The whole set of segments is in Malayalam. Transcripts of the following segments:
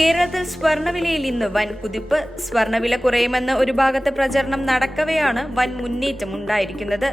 കേരളത്തിൽ സ്വർണവിലയിൽ ഇന്ന് വൻ കുതിപ്പ്. സ്വർണവില കുറയുമെന്ന ഒരു ഭാഗത്തെ പ്രചരണം നടക്കവെയാണ് വൻ മുന്നേറ്റം ഉണ്ടായിരിക്കുന്നത്.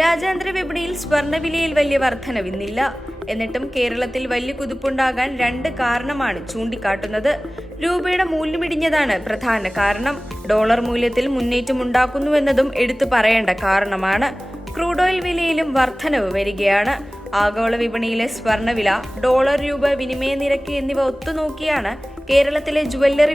രാജ്യാന്തര വിപണിയിൽ സ്വർണവിലയിൽ വലിയ വർധനവിന്നില്ല. എന്നിട്ടും കേരളത്തിൽ വലിയ കുതിപ്പുണ്ടാകാൻ രണ്ട് കാരണമാണ് ചൂണ്ടിക്കാട്ടുന്നത്. രൂപയുടെ മൂല്യമിടിഞ്ഞതാണ് പ്രധാന കാരണം. ഡോളർ മൂല്യത്തിൽ മുന്നേറ്റം ഉണ്ടാക്കുന്നുവെന്നതും എടുത്തു പറയേണ്ട കാരണമാണ്. ക്രൂഡ് ഓയിൽ വിലയിലും വർധനവ് വരികയാണ്. ആഗോള വിപണിയിലെ സ്വർണവില ഡോളർ രൂപ വിനിമയ നിരക്ക് എന്നിവ ഒത്തുനോക്കിയാണ് കേരളത്തിലെ ജുവല്ലറി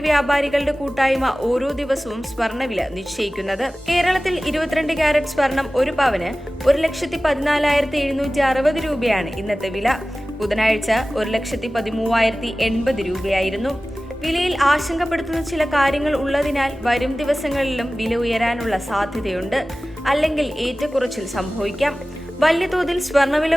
വ്യാപാരികളുടെ കൂട്ടായ്മ ഓരോ ദിവസവും സ്വർണവില നിശ്ചയിക്കുന്നത്. കേരളത്തിൽ ഇരുപത്തിരണ്ട് ക്യാരറ്റ് സ്വർണം ഒരു പവന് ഒരു ലക്ഷത്തി പതിനാലായിരത്തി എഴുന്നൂറ്റി അറുപത് രൂപയാണ് ഇന്നത്തെ വില. ബുധനാഴ്ച ഒരു ലക്ഷത്തി പതിമൂവായിരത്തി എൺപത് രൂപയായിരുന്നു. വിലയിൽ ആശങ്കപ്പെടുത്തുന്ന ചില കാര്യങ്ങൾ ഉള്ളതിനാൽ വരും ദിവസങ്ങളിലും വില ഉയരാനുള്ള സാധ്യതയുണ്ട്. അല്ലെങ്കിൽ ഏറ്റക്കുറച്ചിൽ സംഭവിക്കാം. വലിയ തോതിൽ സ്വർണവില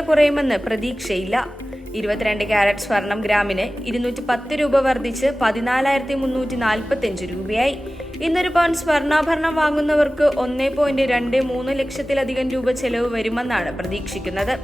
കുറയുമെന്ന് പ്രതീക്ഷയില്ല. ഇരുപത്തിരണ്ട് ക്യാരറ്റ് സ്വർണം ഗ്രാമിന് ഇരുന്നൂറ്റി പത്ത് രൂപ വർദ്ധിച്ച് പതിനാലായിരത്തി മുന്നൂറ്റി നാൽപ്പത്തി അഞ്ച് രൂപയായി. ഇന്നൊരു പവൻ സ്വർണാഭരണം വാങ്ങുന്നവർക്ക് ഒന്നേ പോയിന്റ് രണ്ട് മൂന്ന് ലക്ഷത്തിലധികം രൂപ ചെലവ് വരുമെന്നാണ് പ്രതീക്ഷിക്കുന്നത്.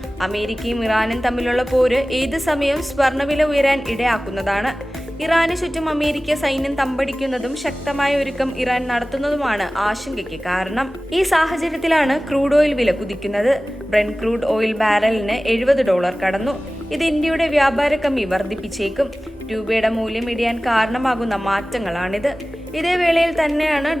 അമേരിക്കയും ഇറാനും തമ്മിലുള്ള പോര് ഏത് സമയവും സ്വർണവില ഉയരാൻ ഇടയാക്കുന്നതാണ്. ഇറാന് ചുറ്റും അമേരിക്ക സൈന്യം തമ്പടിക്കുന്നതും ശക്തമായ ഒരുക്കം ഇറാൻ നടത്തുന്നതുമാണ് ആശങ്കയ്ക്ക് കാരണം. ഈ സാഹചര്യത്തിലാണ് ക്രൂഡ് ഓയിൽ വില കുതിക്കുന്നത്. ബ്രെൻ ക്രൂഡ് ഓയിൽ ബാരലിന് എഴുപത് ഡോളർ കടന്നു. ഇത് ഇന്ത്യയുടെ വ്യാപാര കമ്മി വർദ്ധിപ്പിച്ചേക്കും. രൂപയുടെ മൂല്യം ഇടിയാൻ കാരണമാകുന്ന മാറ്റങ്ങളാണിത്. ഇതേ വേളയിൽ തന്നെയാണ്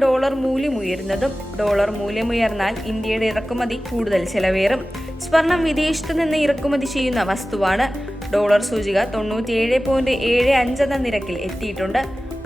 ഡോളർ മൂല്യം ഉയരുന്നതും. ഡോളർ മൂല്യം ഉയർന്നാൽ ഇന്ത്യയുടെ ഇറക്കുമതി കൂടുതൽ ചെലവേറും. സ്വർണം വിദേശത്തു നിന്ന് ഇറക്കുമതി ചെയ്യുന്ന വസ്തുവാണ്. ഡോളർ സൂചിക തൊണ്ണൂറ്റിയേഴ് പോയിന്റ് ഏഴ് അഞ്ച് എന്ന നിരക്കിൽ എത്തിയിട്ടുണ്ട്.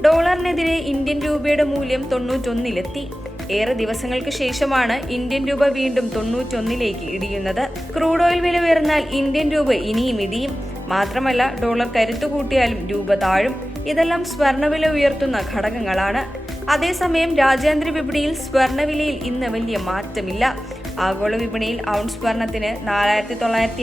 ഡോളറിനെതിരെ ഇന്ത്യൻ രൂപയുടെ മൂല്യം തൊണ്ണൂറ്റൊന്നിലെത്തി. ഏറെ ദിവസങ്ങൾക്ക് ശേഷമാണ് ഇന്ത്യൻ രൂപ വീണ്ടും തൊണ്ണൂറ്റൊന്നിലേക്ക് ഇടിയുന്നത്. ക്രൂഡ് ഓയിൽ വില ഉയർന്നാൽ ഇന്ത്യൻ രൂപ ഇനിയും ഇടിയും. മാത്രമല്ല ഡോളർ കരുത്തു കൂട്ടിയാലും രൂപ താഴും. ഇതെല്ലാം സ്വർണവില ഉയർത്തുന്ന ഘടകങ്ങളാണ്. അതേസമയം രാജ്യാന്തര വിപണിയിൽ സ്വർണവിലയിൽ ഇന്ന് വലിയ മാറ്റമില്ല. ആഗോള വിപണിയിൽ ഔൺസ് സ്വർണത്തിന് നാലായിരത്തി തൊള്ളായിരത്തി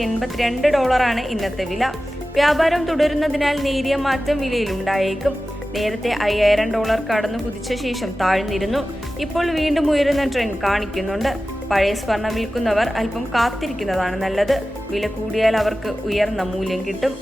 എൺപത്തിരണ്ട് ഡോളറാണ് ഇന്നത്തെ വില. വ്യാപാരം തുടരുന്നതിനാൽ നേരിയ മാറ്റം വിലയിൽ ഉണ്ടായേക്കും നേരത്തെ അയ്യായിരം ഡോളർ കടന്നു കുതിച്ച ശേഷം താഴ്ന്നിരുന്നു. ഇപ്പോൾ വീണ്ടും ഉയരുന്ന ട്രെൻഡ് കാണിക്കുന്നുണ്ട്. പഴയ സ്വർണം വിൽക്കുന്നവർ അല്പം കാത്തിരിക്കുന്നതാണ് നല്ലത്. വില കൂടിയാൽ അവർക്ക് ഉയർന്ന മൂല്യം കിട്ടും.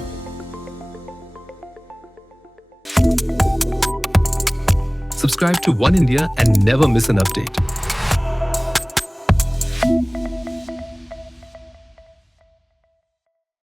Subscribe to One India and never miss an update.